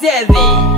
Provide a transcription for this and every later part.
seven.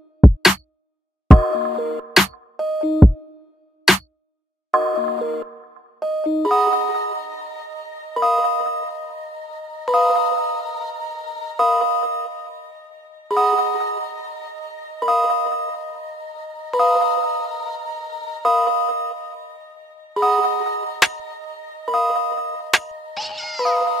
you